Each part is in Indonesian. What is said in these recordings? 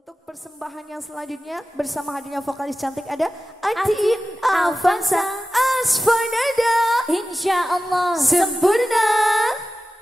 Untuk persembahan yang selanjutnya bersama hadirnya vokalis cantik ada Ati Avanza Asfanada. Insya Allah Sempurna.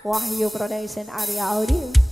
Wahyu Production Area Audio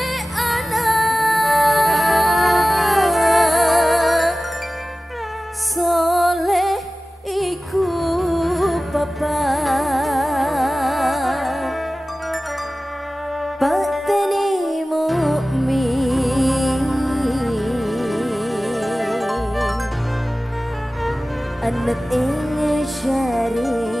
أنك إني شريك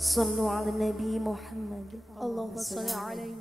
صلوا على النبي محمد. اللهم صل عليه.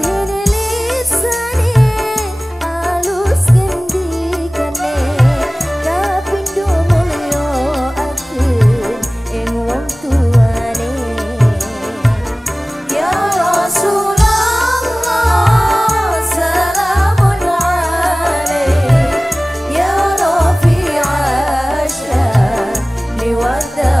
love.